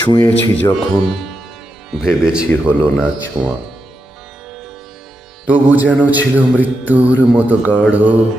ছুঁয়েছি যখন, ভেবেছি হলো না ছোঁয়া। তবু যেন ছিল মৃত্যুর মতো গাঢ়।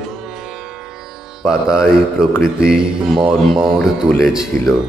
পাতায় প্রকৃতি মর্মর তুলেছিল।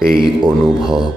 এই অনুভব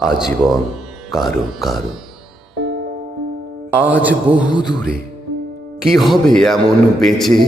আজীবন কারও কারও। আজ বহু দূরে কি হবে এমন বেঁচে?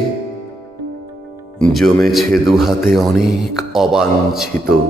জমেছে দুহাতে অনেক অবাঞ্ছিত।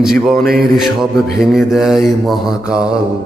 জীবনের সব ভেঙে দেয় মহাকাল।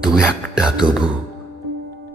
দু একটা তবু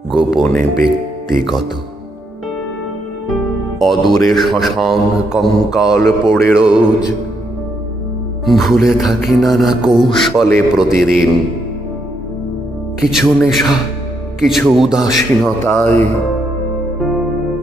গোপনে ব্যক্তিগত। অদূরে শ্মশান কঙ্কাল পড়ে রোজ। ভুলে থাকি নানা কৌশলে প্রতিদিন। কিছু নেশা, কিছু উদাসীনতায়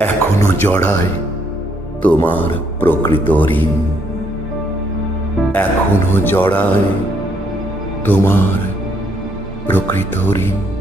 এখনও জড়ায় তোমার প্রকৃত ঋণ। এখনও জড়ায় তোমার প্রকৃত ঋণ।